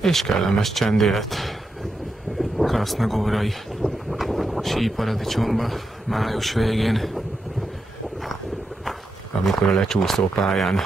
És kellemes csendélet. Krasznagórai síparadicsomba május végén, amikor a lecsúszó pályán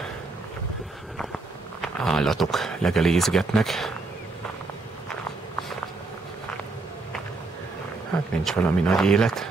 állatok legelézgetnek. Hát nincs valami nagy élet.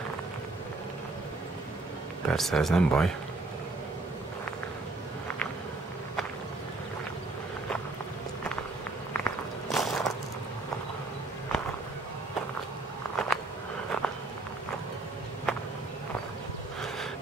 Persze ez nem baj.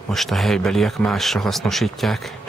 Most a helybeliek másra hasznosítják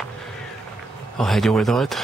a hegyoldalt.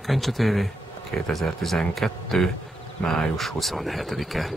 Kencsa TV 2012. május 27-e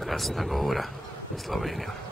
Krasznagóra, Szlovénia.